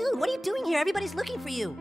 Dude, what are you doing here? Everybody's looking for you.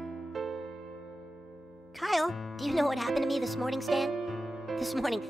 Kyle, do you know what happened to me this morning, Stan? This morning,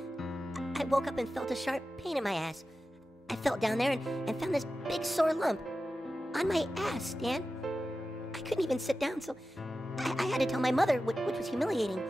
I woke up and felt a sharp pain in my ass. I felt down there and, and found this big sore lump on my ass, Stan. I couldn't even sit down, so I, I had to tell my mother, which, which was humiliating.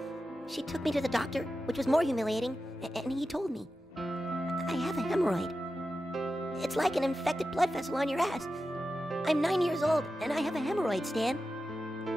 She took me to the doctor, which was more humiliating, a- and he told me I have a hemorrhoid. It's like an infected blood vessel on your ass. I'm nine years old, and I have a hemorrhoid, Stan.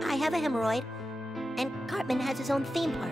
I have a hemorrhoid, and Cartman has his own theme park.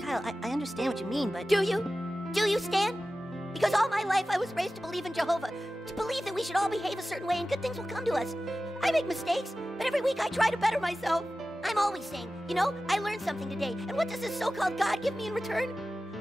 Kyle, I, I understand what you mean, but. Do you? Do you, Stan? Because all my life I was raised to believe in Jehovah, to believe that we should all behave a certain way and good things will come to us. I make mistakes, but every week I try to better myself. I'm always saying, you know, I learned something today, and what does this so called God give me in return?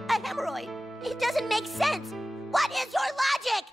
A hemorrhoid. It doesn't make sense. What is your logic?